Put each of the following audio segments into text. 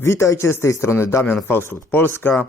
Witajcie z tej strony Damian Fauslut Polska.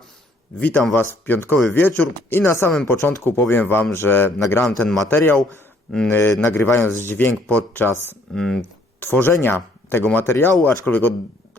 Witam Was w piątkowy wieczór i na samym początku powiem Wam, że nagrałem ten materiał, mm, nagrywając dźwięk podczas mm, tworzenia tego materiału, aczkolwiek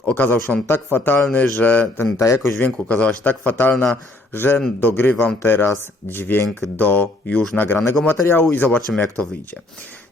okazał się on tak fatalny, że ten, ta jakość dźwięku okazała się tak fatalna, że dogrywam teraz dźwięk do już nagranego materiału i zobaczymy jak to wyjdzie.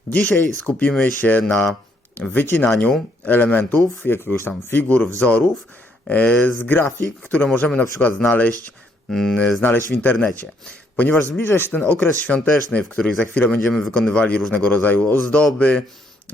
Dzisiaj skupimy się na wycinaniu elementów, jakiegoś tam figur, wzorów e, z grafik, które możemy na przykład znaleźć, mm, znaleźć w internecie. Ponieważ zbliża się ten okres świąteczny, w których za chwilę będziemy wykonywali różnego rodzaju ozdoby,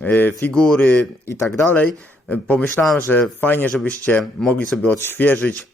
e, figury i tak dalej, pomyślałem, że fajnie, żebyście mogli sobie odświeżyć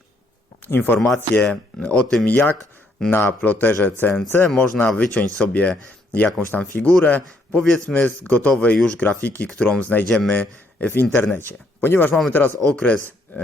informacje o tym, jak na ploterze CNC można wyciąć sobie jakąś tam figurę, powiedzmy z gotowej już grafiki, którą znajdziemy w internecie. Ponieważ mamy teraz okres e,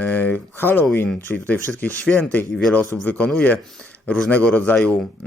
Halloween, czyli tutaj wszystkich świętych i wiele osób wykonuje różnego rodzaju e,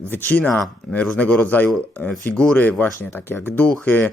wycina, różnego rodzaju e, figury, właśnie takie jak duchy,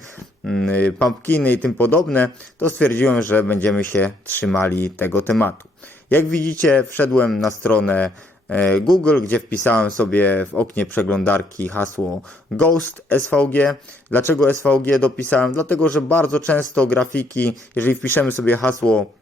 pumpkiny i tym podobne, to stwierdziłem, że będziemy się trzymali tego tematu. Jak widzicie, wszedłem na stronę Google, gdzie wpisałem sobie w oknie przeglądarki hasło Ghost SVG. Dlaczego SVG dopisałem? Dlatego, że bardzo często grafiki, jeżeli wpiszemy sobie hasło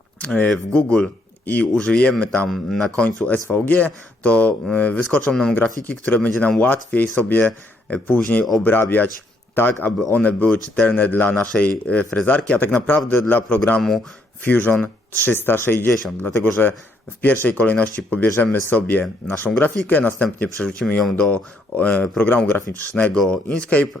e, w Google i użyjemy tam na końcu SVG, to e, wyskoczą nam grafiki, które będzie nam łatwiej sobie e, później obrabiać tak, aby one były czytelne dla naszej e, frezarki, a tak naprawdę dla programu Fusion 360, dlatego że w pierwszej kolejności pobierzemy sobie naszą grafikę, następnie przerzucimy ją do e, programu graficznego Inkscape,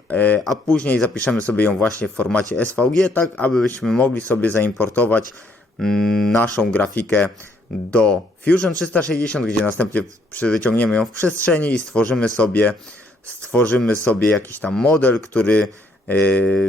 e, a później zapiszemy sobie ją właśnie w formacie SVG, tak abyśmy mogli sobie zaimportować mm, naszą grafikę do Fusion 360, gdzie następnie wyciągniemy ją w przestrzeni i stworzymy sobie, stworzymy sobie jakiś tam model, który e,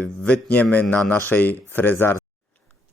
wytniemy na naszej frezarce.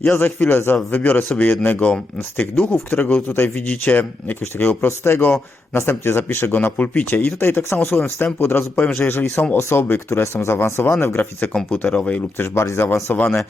Ja za chwilę za, wybiorę sobie jednego z tych duchów, którego tutaj widzicie, jakiegoś takiego prostego, następnie zapiszę go na pulpicie. I tutaj tak samo słowem wstępu od razu powiem, że jeżeli są osoby, które są zaawansowane w grafice komputerowej lub też bardziej zaawansowane e,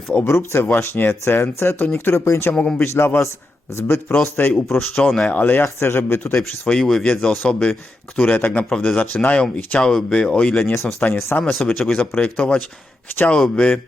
w obróbce właśnie CNC, to niektóre pojęcia mogą być dla Was zbyt proste i uproszczone, ale ja chcę, żeby tutaj przyswoiły wiedzę osoby, które tak naprawdę zaczynają i chciałyby, o ile nie są w stanie same sobie czegoś zaprojektować, chciałyby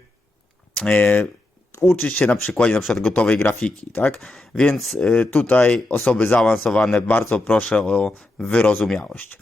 e, uczyć się na przykładzie na przykład gotowej grafiki, tak? Więc y, tutaj osoby zaawansowane bardzo proszę o wyrozumiałość.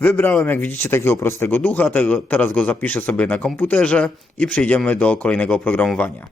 Wybrałem, jak widzicie, takiego prostego ducha, tego, teraz go zapiszę sobie na komputerze i przejdziemy do kolejnego oprogramowania.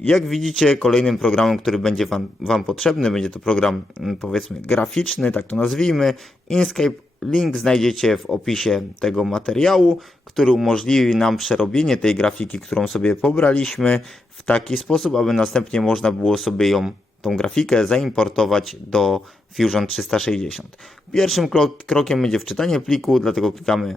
Jak widzicie, kolejnym programem, który będzie wam, wam potrzebny, będzie to program mm, powiedzmy graficzny, tak to nazwijmy, Inkscape. Link znajdziecie w opisie tego materiału, który umożliwi nam przerobienie tej grafiki, którą sobie pobraliśmy w taki sposób, aby następnie można było sobie ją, tą grafikę zaimportować do Fusion 360. Pierwszym krok, krokiem będzie wczytanie pliku, dlatego klikamy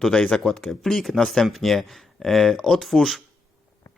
tutaj zakładkę plik, następnie e, otwórz,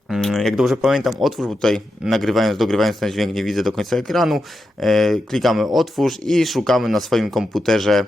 Mm, jak dobrze pamiętam, otwórz, bo tutaj nagrywając, dogrywając ten dźwięk nie widzę do końca ekranu. E, klikamy otwórz i szukamy na swoim komputerze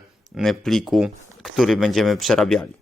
pliku, który będziemy przerabiali.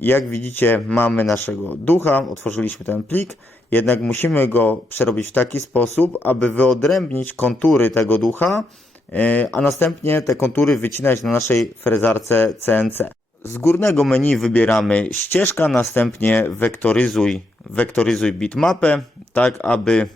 Jak widzicie, mamy naszego ducha, otworzyliśmy ten plik, jednak musimy go przerobić w taki sposób, aby wyodrębnić kontury tego ducha, e, a następnie te kontury wycinać na naszej frezarce CNC. Z górnego menu wybieramy ścieżka, następnie wektoryzuj, wektoryzuj bitmapę, tak aby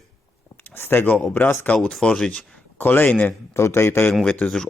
z tego obrazka utworzyć kolejny, to tutaj tak jak mówię, to jest już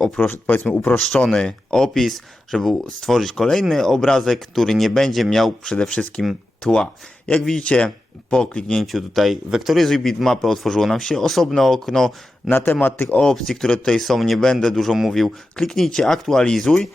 powiedzmy uproszczony opis, żeby stworzyć kolejny obrazek, który nie będzie miał przede wszystkim tła. Jak widzicie, po kliknięciu tutaj wektoryzuj bitmapę otworzyło nam się osobne okno. Na temat tych opcji, które tutaj są, nie będę dużo mówił. Kliknijcie aktualizuj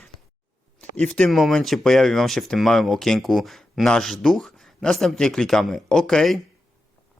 i w tym momencie pojawi Wam się w tym małym okienku nasz duch. Następnie klikamy OK.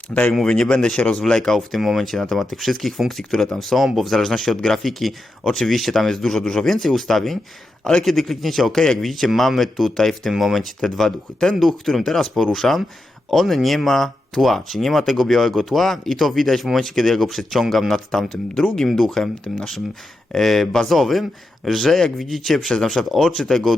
Tak jak mówię, nie będę się rozwlekał w tym momencie na temat tych wszystkich funkcji, które tam są, bo w zależności od grafiki oczywiście tam jest dużo, dużo więcej ustawień, ale kiedy klikniecie OK, jak widzicie, mamy tutaj w tym momencie te dwa duchy. Ten duch, którym teraz poruszam, on nie ma tła, czyli nie ma tego białego tła i to widać w momencie, kiedy ja go przeciągam nad tamtym drugim duchem, tym naszym e, bazowym, że jak widzicie przez na przykład oczy tego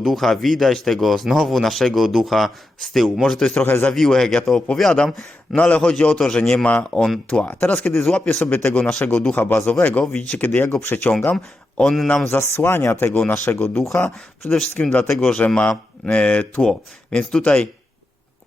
ducha widać tego znowu naszego ducha z tyłu. Może to jest trochę zawiłe, jak ja to opowiadam, no ale chodzi o to, że nie ma on tła. Teraz, kiedy złapię sobie tego naszego ducha bazowego, widzicie, kiedy ja go przeciągam, on nam zasłania tego naszego ducha, przede wszystkim dlatego, że ma e, tło. Więc tutaj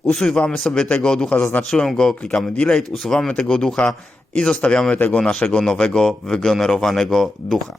usuwamy sobie tego ducha, zaznaczyłem go, klikamy delete, usuwamy tego ducha i zostawiamy tego naszego nowego, wygenerowanego ducha.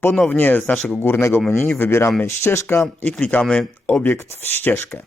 Ponownie z naszego górnego menu wybieramy ścieżka i klikamy obiekt w ścieżkę.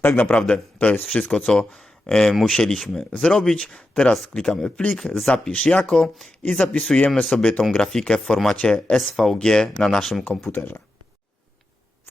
Tak naprawdę to jest wszystko, co e, musieliśmy zrobić. Teraz klikamy plik, zapisz jako i zapisujemy sobie tą grafikę w formacie SVG na naszym komputerze.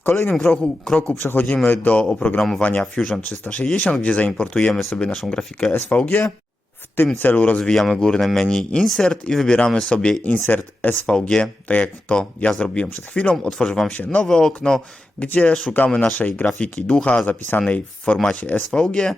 Kolejnym kroku, kroku przechodzimy do oprogramowania Fusion 360, gdzie zaimportujemy sobie naszą grafikę SVG. W tym celu rozwijamy górne menu Insert i wybieramy sobie Insert SVG, tak jak to ja zrobiłem przed chwilą. Otworzy Wam się nowe okno, gdzie szukamy naszej grafiki ducha zapisanej w formacie SVG.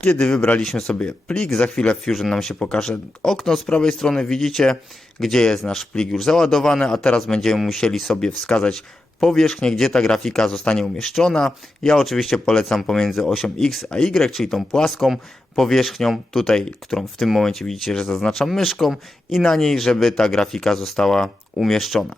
Kiedy wybraliśmy sobie plik, za chwilę w Fusion nam się pokaże okno z prawej strony, widzicie, gdzie jest nasz plik już załadowany, a teraz będziemy musieli sobie wskazać powierzchnię, gdzie ta grafika zostanie umieszczona. Ja oczywiście polecam pomiędzy osią X a Y, czyli tą płaską powierzchnią, tutaj, którą w tym momencie widzicie, że zaznaczam myszką i na niej, żeby ta grafika została umieszczona.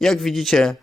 Jak widzicie,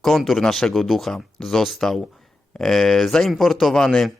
kontur naszego ducha został e, zaimportowany.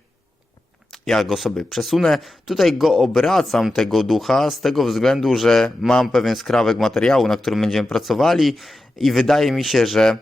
Ja go sobie przesunę. Tutaj go obracam, tego ducha, z tego względu, że mam pewien skrawek materiału, na którym będziemy pracowali i wydaje mi się, że,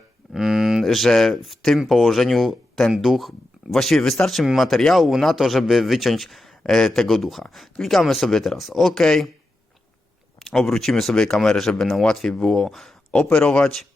że w tym położeniu ten duch, właściwie wystarczy mi materiału na to, żeby wyciąć e, tego ducha. Klikamy sobie teraz OK. Obrócimy sobie kamerę, żeby nam łatwiej było operować.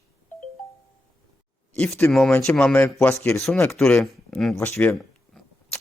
I w tym momencie mamy płaski rysunek, który mm, właściwie,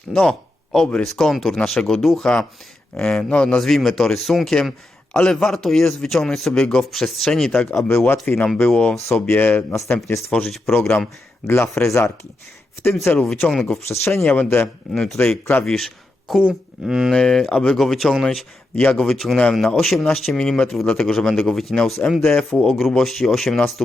no, obrys, kontur naszego ducha, e, no, nazwijmy to rysunkiem, ale warto jest wyciągnąć sobie go w przestrzeni, tak aby łatwiej nam było sobie następnie stworzyć program dla frezarki. W tym celu wyciągnę go w przestrzeni, ja będę y, tutaj klawisz Q, y, aby go wyciągnąć. Ja go wyciągnąłem na 18 mm, dlatego że będę go wycinał z MDF-u o grubości 18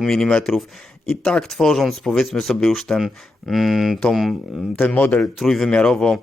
mm i tak tworząc powiedzmy sobie już ten, mm, tą, ten model trójwymiarowo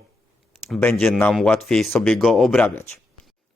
będzie nam łatwiej sobie go obrabiać.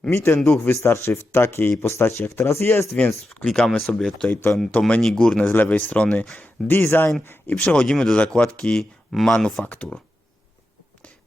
Mi ten duch wystarczy w takiej postaci jak teraz jest, więc klikamy sobie tutaj to, to menu górne z lewej strony Design i przechodzimy do zakładki Manufaktur.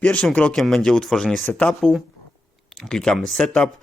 Pierwszym krokiem będzie utworzenie setupu. Klikamy Setup.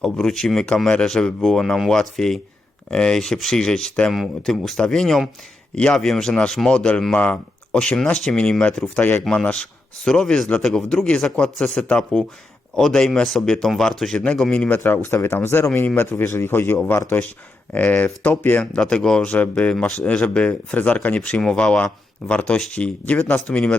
Obrócimy kamerę, żeby było nam łatwiej e, się przyjrzeć temu, tym ustawieniom. Ja wiem, że nasz model ma 18 mm, tak jak ma nasz surowiec, dlatego w drugiej zakładce setupu odejmę sobie tą wartość 1 mm, ustawię tam 0 mm, jeżeli chodzi o wartość e, w topie, dlatego żeby, żeby frezarka nie przyjmowała wartości 19 mm,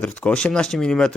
tylko 18 mm.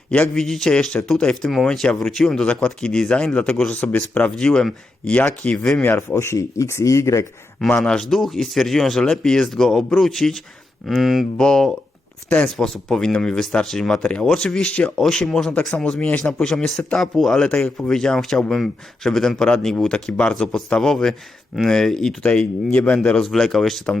Jak widzicie jeszcze tutaj w tym momencie ja wróciłem do zakładki Design, dlatego że sobie sprawdziłem jaki wymiar w osi X i Y ma nasz duch i stwierdziłem, że lepiej jest go obrócić, mm, bo w ten sposób powinno mi wystarczyć materiału. Oczywiście osie można tak samo zmieniać na poziomie setupu, ale tak jak powiedziałem, chciałbym, żeby ten poradnik był taki bardzo podstawowy yy, i tutaj nie będę rozwlekał jeszcze tam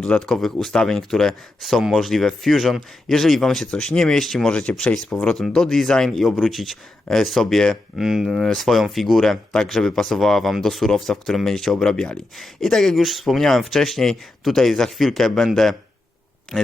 dodatkowych ustawień, które są możliwe w Fusion. Jeżeli Wam się coś nie mieści, możecie przejść z powrotem do design i obrócić e, sobie mm, swoją figurę tak, żeby pasowała Wam do surowca, w którym będziecie obrabiali. I tak jak już wspomniałem wcześniej, tutaj za chwilkę będę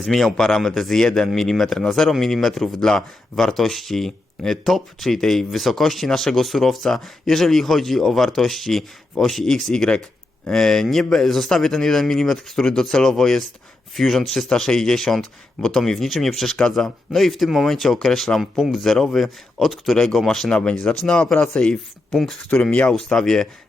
zmieniał parametr z 1 mm na 0 mm dla wartości e, top, czyli tej wysokości naszego surowca. Jeżeli chodzi o wartości w osi X, Y, e, nie zostawię ten 1 mm, który docelowo jest Fusion 360, bo to mi w niczym nie przeszkadza. No i w tym momencie określam punkt zerowy, od którego maszyna będzie zaczynała pracę i punkt, w którym ja ustawię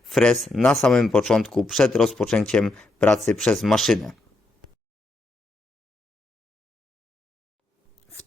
frez na samym początku przed rozpoczęciem pracy przez maszynę.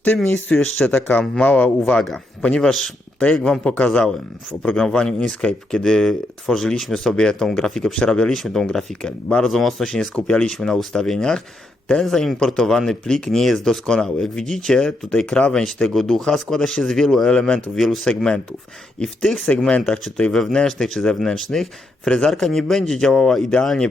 Tym miejscu jeszcze taka mała uwaga, ponieważ tak jak Wam pokazałem w oprogramowaniu Inkscape, kiedy tworzyliśmy sobie tą grafikę, przerabialiśmy tą grafikę, bardzo mocno się nie skupialiśmy na ustawieniach, ten zaimportowany plik nie jest doskonały. Jak widzicie, tutaj krawędź tego ducha składa się z wielu elementów, wielu segmentów. I w tych segmentach, czy tutaj wewnętrznych, czy zewnętrznych, frezarka nie będzie działała idealnie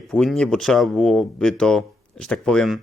płynnie, bo trzeba byłoby to, że tak powiem,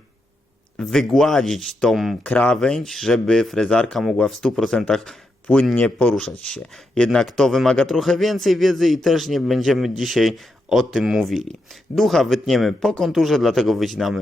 wygładzić tą krawędź, żeby frezarka mogła w 100% płynnie poruszać się. Jednak to wymaga trochę więcej wiedzy i też nie będziemy dzisiaj o tym mówili. Ducha wytniemy po konturze, dlatego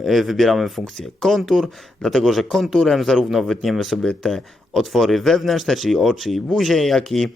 e, wybieramy funkcję kontur, dlatego że konturem zarówno wytniemy sobie te otwory wewnętrzne, czyli oczy i buzię, jak i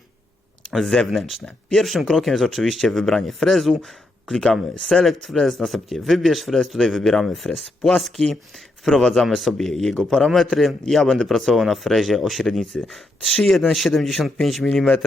zewnętrzne. Pierwszym krokiem jest oczywiście wybranie frezu. Klikamy Select Frez, następnie wybierz frez. Tutaj wybieramy frez płaski. Wprowadzamy sobie jego parametry. Ja będę pracował na frezie o średnicy 3,175 mm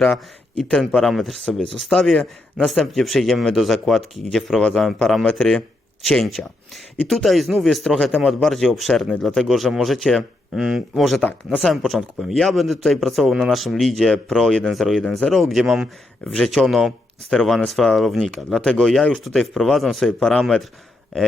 i ten parametr sobie zostawię. Następnie przejdziemy do zakładki, gdzie wprowadzamy parametry cięcia. I tutaj znów jest trochę temat bardziej obszerny, dlatego że możecie, mm, może tak, na samym początku powiem, ja będę tutaj pracował na naszym lidzie Pro 1010, gdzie mam wrzeciono sterowane z falownika. Dlatego ja już tutaj wprowadzam sobie parametr, e,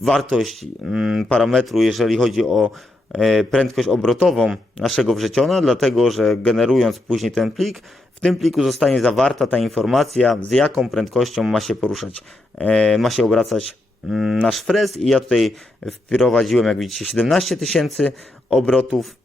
wartość mm, parametru, jeżeli chodzi o e, prędkość obrotową naszego wrzeciona, dlatego że generując później ten plik, w tym pliku zostanie zawarta ta informacja, z jaką prędkością ma się poruszać, e, ma się obracać mm, nasz frez i ja tutaj wprowadziłem, jak widzicie, 17 tysięcy obrotów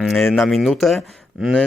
y, na minutę.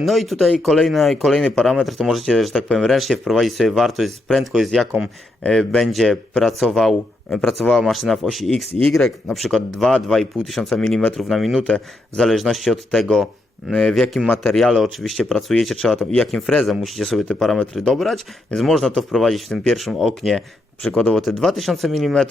No i tutaj kolejny, kolejny parametr, to możecie, że tak powiem, ręcznie wprowadzić sobie wartość, prędkość, z jaką y, będzie pracował, pracowała maszyna w osi X i Y, na przykład 2-2,5 tysiąca mm na minutę, w zależności od tego, y, w jakim materiale oczywiście pracujecie, trzeba to, jakim frezem musicie sobie te parametry dobrać, więc można to wprowadzić w tym pierwszym oknie, przykładowo te 2000 mm.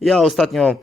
Ja ostatnio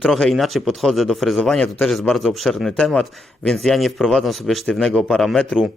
trochę inaczej podchodzę do frezowania, to też jest bardzo obszerny temat, więc ja nie wprowadzam sobie sztywnego parametru.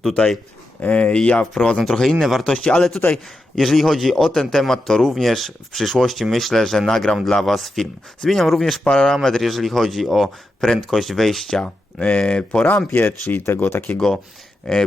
Tutaj e, ja wprowadzam trochę inne wartości, ale tutaj, jeżeli chodzi o ten temat, to również w przyszłości myślę, że nagram dla Was film. Zmieniam również parametr, jeżeli chodzi o prędkość wejścia e, po rampie, czyli tego takiego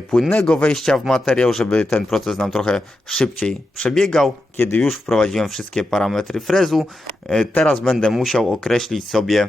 płynnego wejścia w materiał, żeby ten proces nam trochę szybciej przebiegał. Kiedy już wprowadziłem wszystkie parametry frezu, e, teraz będę musiał określić sobie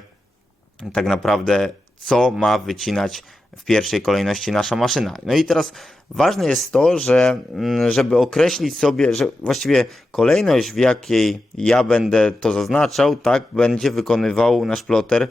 tak naprawdę, co ma wycinać w pierwszej kolejności nasza maszyna. No i teraz ważne jest to, że mm, żeby określić sobie, że właściwie kolejność, w jakiej ja będę to zaznaczał, tak będzie wykonywał nasz ploter e,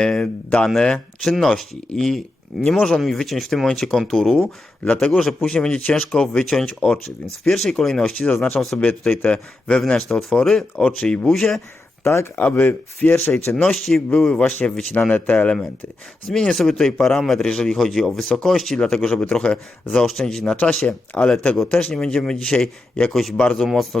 dane czynności. I nie może on mi wyciąć w tym momencie konturu, dlatego że później będzie ciężko wyciąć oczy. Więc w pierwszej kolejności zaznaczam sobie tutaj te wewnętrzne otwory, oczy i buzię, tak aby w pierwszej czynności były właśnie wycinane te elementy. Zmienię sobie tutaj parametr, jeżeli chodzi o wysokości, dlatego żeby trochę zaoszczędzić na czasie, ale tego też nie będziemy dzisiaj jakoś bardzo mocno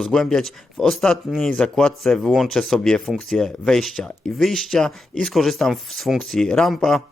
zgłębiać. W ostatniej zakładce wyłączę sobie funkcję wejścia i wyjścia i skorzystam z funkcji rampa,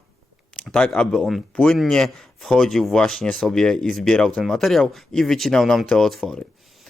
tak aby on płynnie wchodził właśnie sobie i zbierał ten materiał i wycinał nam te otwory.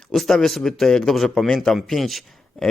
Ustawię sobie tutaj, jak dobrze pamiętam, 5,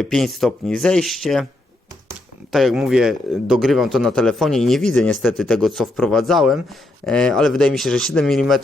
5 stopni zejście. Tak jak mówię, dogrywam to na telefonie i nie widzę niestety tego, co wprowadzałem, e, ale wydaje mi się, że 7 mm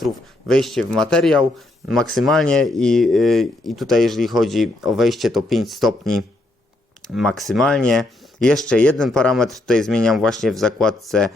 wejście w materiał maksymalnie i, y, i tutaj jeżeli chodzi o wejście to 5 stopni maksymalnie. Jeszcze jeden parametr tutaj zmieniam właśnie w zakładce e,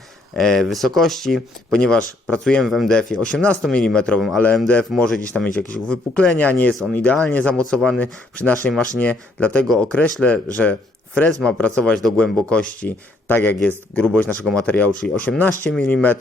wysokości, ponieważ pracujemy w MDF-ie 18 mm, ale MDF może gdzieś tam mieć jakieś uwypuklenia, nie jest on idealnie zamocowany przy naszej maszynie, dlatego określę, że frez ma pracować do głębokości tak jak jest grubość naszego materiału, czyli 18 mm,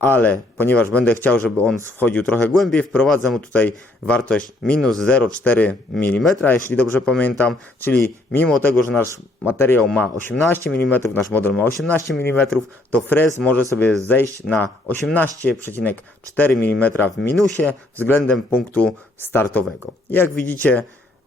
ale ponieważ będę chciał, żeby on wchodził trochę głębiej, wprowadzę mu tutaj wartość minus 0,4 mm, jeśli dobrze pamiętam, czyli mimo tego, że nasz materiał ma 18 mm, nasz model ma 18 mm, to frez może sobie zejść na 18,4 mm w minusie względem punktu startowego. Jak widzicie,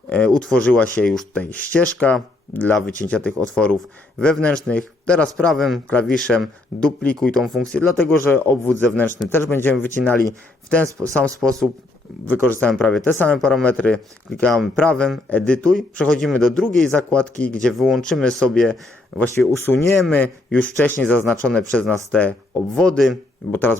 e, utworzyła się już tutaj ścieżka dla wycięcia tych otworów wewnętrznych. Teraz prawym klawiszem duplikuj tą funkcję, dlatego że obwód zewnętrzny też będziemy wycinali w ten sam sposób. wykorzystałem prawie te same parametry, klikamy prawym, edytuj, przechodzimy do drugiej zakładki, gdzie wyłączymy sobie, właściwie usuniemy już wcześniej zaznaczone przez nas te obwody, bo teraz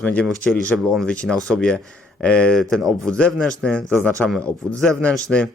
będziemy chcieli, żeby on wycinał sobie e, ten obwód zewnętrzny, zaznaczamy obwód zewnętrzny,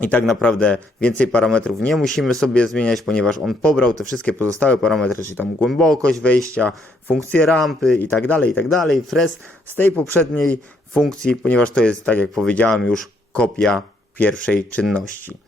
i tak naprawdę więcej parametrów nie musimy sobie zmieniać, ponieważ on pobrał te wszystkie pozostałe parametry, czyli tam głębokość wejścia, funkcję rampy i tak dalej, i tak dalej, fres z tej poprzedniej funkcji, ponieważ to jest, tak jak powiedziałem, już kopia pierwszej czynności.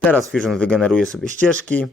Teraz Fusion wygeneruje sobie ścieżki.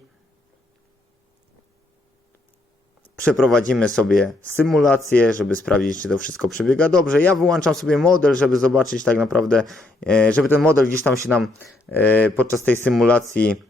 Przeprowadzimy sobie symulację, żeby sprawdzić, czy to wszystko przebiega dobrze. Ja wyłączam sobie model, żeby zobaczyć tak naprawdę, e, żeby ten model gdzieś tam się nam e, podczas tej symulacji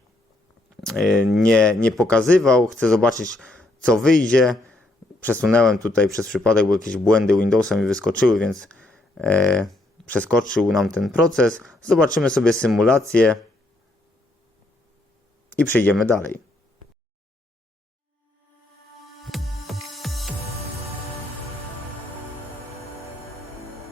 e, nie, nie pokazywał. Chcę zobaczyć, co wyjdzie. Przesunąłem tutaj przez przypadek, bo jakieś błędy Windowsa mi wyskoczyły, więc przeskoczył nam ten proces. Zobaczymy sobie symulację i przejdziemy dalej.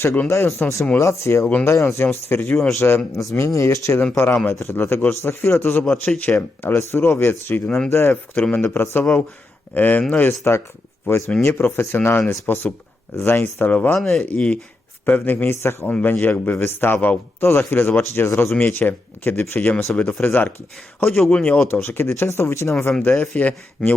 Przeglądając tą symulację, oglądając ją, stwierdziłem, że zmienię jeszcze jeden parametr, dlatego że za chwilę to zobaczycie, ale surowiec, czyli ten MDF, w którym będę pracował, e, no jest tak, powiedzmy, nieprofesjonalny sposób zainstalowany i w pewnych miejscach on będzie jakby wystawał. To za chwilę zobaczycie, zrozumiecie, kiedy przejdziemy sobie do frezarki. Chodzi ogólnie o to, że kiedy często wycinam w MDF-ie, nie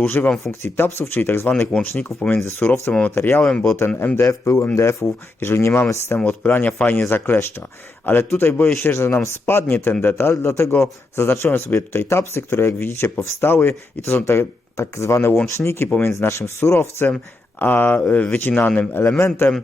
używam funkcji tapsów, czyli tak zwanych łączników pomiędzy surowcem a materiałem, bo ten MDF, pył MDF-ów, jeżeli nie mamy systemu odpylania, fajnie zakleszcza. Ale tutaj boję się, że nam spadnie ten detal, dlatego zaznaczyłem sobie tutaj tapsy, które jak widzicie powstały i to są te tak zwane łączniki pomiędzy naszym surowcem a y, wycinanym elementem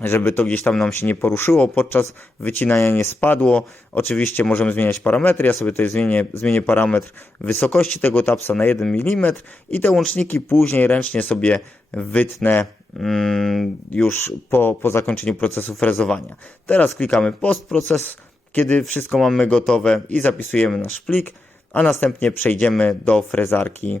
żeby to gdzieś tam nam się nie poruszyło podczas wycinania, nie spadło. Oczywiście możemy zmieniać parametry. Ja sobie tutaj zmienię, zmienię parametr wysokości tego tapsa na 1 mm i te łączniki później ręcznie sobie wytnę mm, już po, po zakończeniu procesu frezowania. Teraz klikamy postproces, kiedy wszystko mamy gotowe i zapisujemy nasz plik, a następnie przejdziemy do frezarki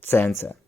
CNC.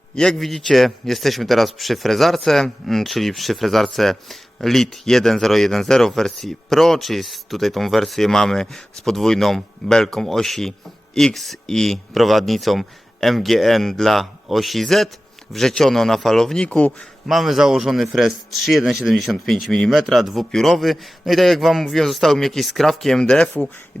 Jak widzicie, jesteśmy teraz przy frezarce, mm, czyli przy frezarce LIT 1010 w wersji Pro, czyli tutaj tą wersję mamy z podwójną belką osi X i prowadnicą MGN dla osi Z. Wrzeciono na falowniku. Mamy założony frez 3,175 mm, dwupiórowy. No i tak jak Wam mówiłem, zostały mi jakieś skrawki MDF-u i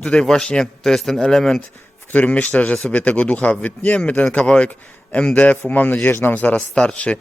tutaj właśnie to jest ten element, w którym myślę, że sobie tego ducha wytniemy. Ten kawałek MDF-u. Mam nadzieję, że nam zaraz starczy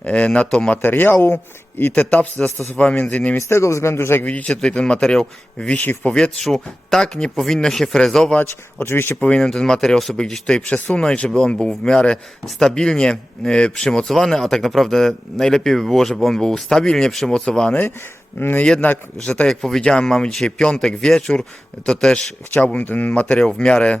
na to materiału. I te tapsy zastosowałem m.in. z tego względu, że jak widzicie tutaj ten materiał wisi w powietrzu. Tak nie powinno się frezować. Oczywiście powinienem ten materiał sobie gdzieś tutaj przesunąć, żeby on był w miarę stabilnie e, przymocowany, a tak naprawdę najlepiej by było, żeby on był stabilnie przymocowany. Mm, jednak, że tak jak powiedziałem, mamy dzisiaj piątek wieczór, to też chciałbym ten materiał w miarę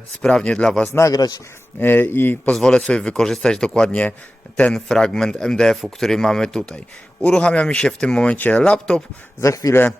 sprawnie dla Was nagrać e, i pozwolę sobie wykorzystać dokładnie ten fragment MDF-u, który mamy tutaj. Uruchamia mi się w tym momencie laptop, za chwilę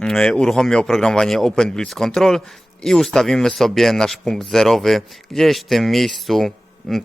e, uruchomię oprogramowanie Open Build Control i ustawimy sobie nasz punkt zerowy gdzieś w tym miejscu,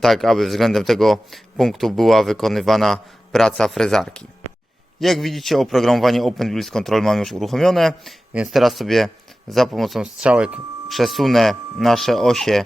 tak aby względem tego punktu była wykonywana praca frezarki. Jak widzicie oprogramowanie Open Build Control mam już uruchomione, więc teraz sobie za pomocą strzałek przesunę nasze osie,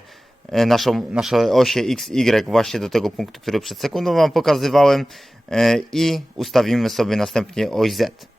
naszą, nasze osie X, Y właśnie do tego punktu, który przed sekundą Wam pokazywałem e, i ustawimy sobie następnie oś Z.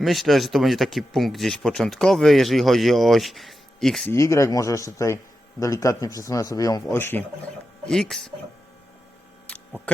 Myślę, że to będzie taki punkt gdzieś początkowy, jeżeli chodzi o oś X i Y. Może jeszcze tutaj delikatnie przesunę sobie ją w osi X. OK.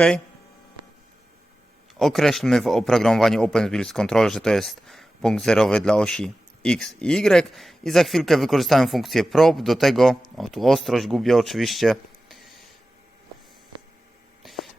Określmy w oprogramowaniu Open Build Control, że to jest punkt zerowy dla osi X i Y. I za chwilkę wykorzystałem funkcję prop do tego. O, tu ostrość gubię oczywiście.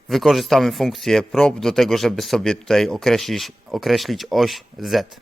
Wykorzystamy funkcję prop do tego, żeby sobie tutaj określić, określić oś Z.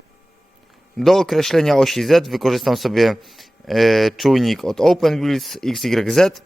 do określenia osi Z wykorzystam sobie e, czujnik od OpenBuilds XYZ.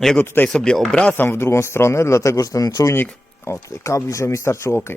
Ja go tutaj sobie obracam w drugą stronę, dlatego że ten czujnik. O, kabli, że mi starczyło, ok.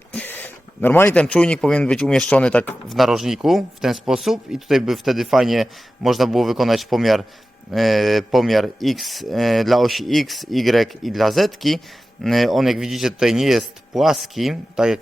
Normalnie ten czujnik powinien być umieszczony tak w narożniku, w ten sposób, i tutaj by wtedy fajnie można było wykonać pomiar, e, pomiar X e, dla osi X, Y i dla Z. -ki. E, on, jak widzicie, tutaj nie jest płaski, tak jak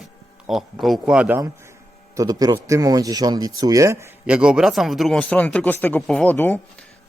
o, go układam, to dopiero w tym momencie się on licuje. Ja go obracam w drugą stronę tylko z tego powodu,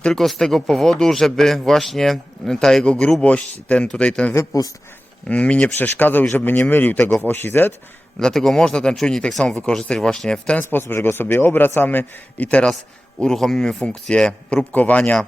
tylko z tego powodu, żeby właśnie ta jego grubość, ten tutaj ten wypust mi nie przeszkadzał i żeby nie mylił tego w osi Z. Dlatego można ten czujnik tak samo wykorzystać właśnie w ten sposób, że go sobie obracamy i teraz uruchomimy funkcję próbkowania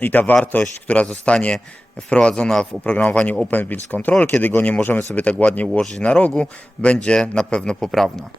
i ta wartość, która zostanie wprowadzona w oprogramowaniu OpenBuilds Control, kiedy go nie możemy sobie tak ładnie ułożyć na rogu, będzie na pewno poprawna.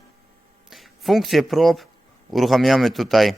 Funkcję prop uruchamiamy tutaj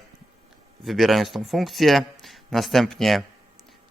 wybierając tą funkcję. Następnie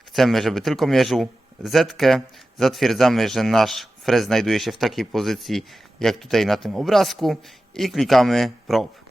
chcemy, żeby tylko mierzył Z. -kę. Zatwierdzamy, że nasz frez znajduje się w takiej pozycji, jak tutaj na tym obrazku i klikamy prop.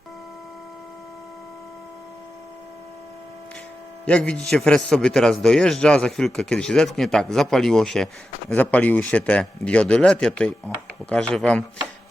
Jak widzicie, frez sobie teraz dojeżdża, za chwilkę kiedy się zetknie, tak, zapaliło się, zapaliły się te diody LED. Ja tutaj o, pokażę Wam,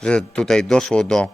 że tutaj doszło do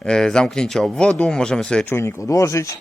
e, zamknięcia obwodu. Możemy sobie czujnik odłożyć.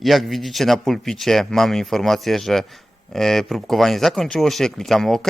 Jak widzicie na pulpicie mamy informację, że e, próbkowanie zakończyło się, klikamy OK.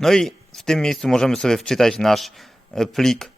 No i w tym miejscu możemy sobie wczytać nasz e, plik.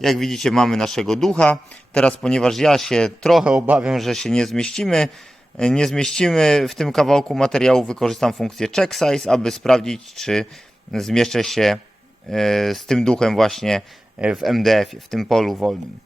Jak widzicie mamy naszego ducha. Teraz ponieważ ja się trochę obawiam, że się nie zmieścimy, e, nie zmieścimy w tym kawałku materiału, wykorzystam funkcję check size, aby sprawdzić czy zmieszczę się e, z tym duchem właśnie e, w MDF, w tym polu wolnym.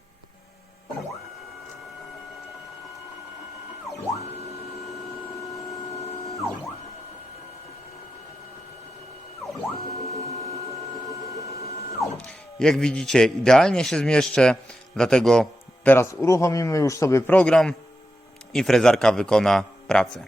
Jak widzicie, idealnie się zmieszczę, dlatego teraz uruchomimy już sobie program i frezarka wykona pracę.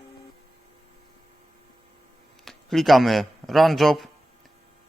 Klikamy Run Job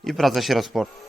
i praca się rozpocznie.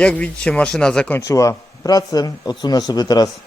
Jak widzicie, maszyna zakończyła pracę. Odsunę sobie teraz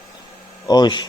oś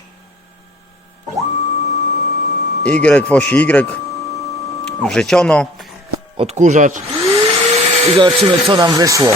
Y w osi Y wrzeciono, odkurzacz i zobaczymy co nam wyszło.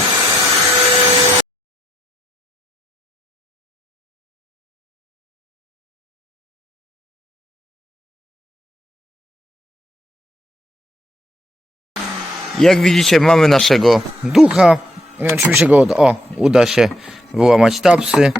Jak widzicie mamy naszego ducha. Nie wiem czy mi się go uda. O, uda się wyłamać tapsy.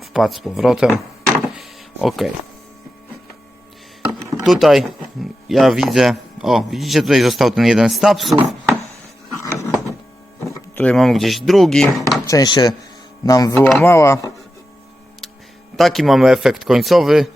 Wpadł z powrotem. Ok. Tutaj ja widzę. O, widzicie tutaj został ten jeden z tapsów. Tutaj mamy gdzieś drugi. Część się nam wyłamała. Taki mamy efekt końcowy.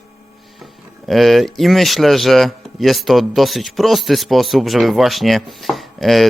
Yy, I myślę, że jest to dosyć prosty sposób, żeby właśnie e,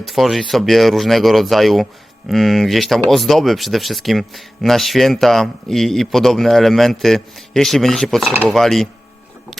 tworzyć sobie różnego rodzaju mm, gdzieś tam ozdoby przede wszystkim na święta i, i podobne elementy. Jeśli będziecie potrzebowali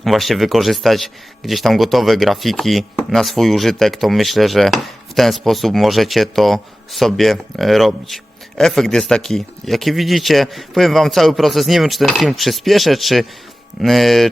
właśnie wykorzystać gdzieś tam gotowe grafiki na swój użytek, to myślę, że w ten sposób możecie to sobie e, robić. Efekt jest taki, jaki widzicie. Powiem Wam cały proces. Nie wiem, czy ten film przyspieszę, czy, e,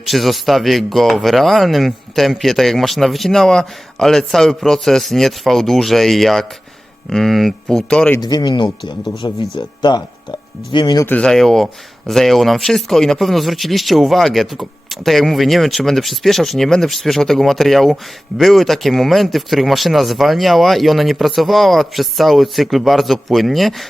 czy zostawię go w realnym tempie, tak jak maszyna wycinała, ale cały proces nie trwał dłużej jak mm, półtorej, dwie minuty, jak dobrze widzę. Tak, tak. Dwie minuty zajęło, zajęło nam wszystko i na pewno zwróciliście uwagę, tylko tak jak mówię, nie wiem, czy będę przyspieszał, czy nie będę przyspieszał tego materiału. Były takie momenty, w których maszyna zwalniała i ona nie pracowała przez cały cykl bardzo płynnie,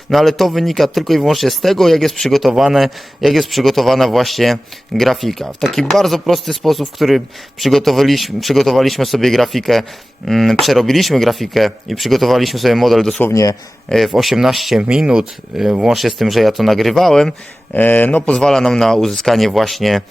no ale to wynika tylko i wyłącznie z tego, jak jest przygotowane, jak jest przygotowana właśnie grafika. W taki bardzo prosty sposób, w którym przygotowaliśmy, przygotowaliśmy sobie grafikę, mm, przerobiliśmy grafikę i przygotowaliśmy sobie model dosłownie e, w 18 minut, e, włącznie z tym, że ja to nagrywałem, e, no pozwala nam na uzyskanie właśnie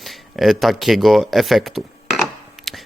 takiego efektu.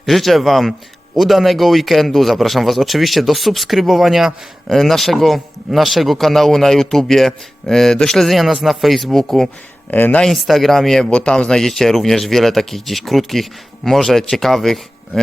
Życzę Wam udanego weekendu. Zapraszam Was oczywiście do subskrybowania e, naszego, naszego kanału na YouTubie, e, do śledzenia nas na Facebooku, e, na Instagramie, bo tam znajdziecie również wiele takich gdzieś krótkich, może ciekawych e,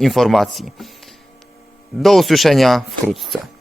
informacji. Do usłyszenia wkrótce.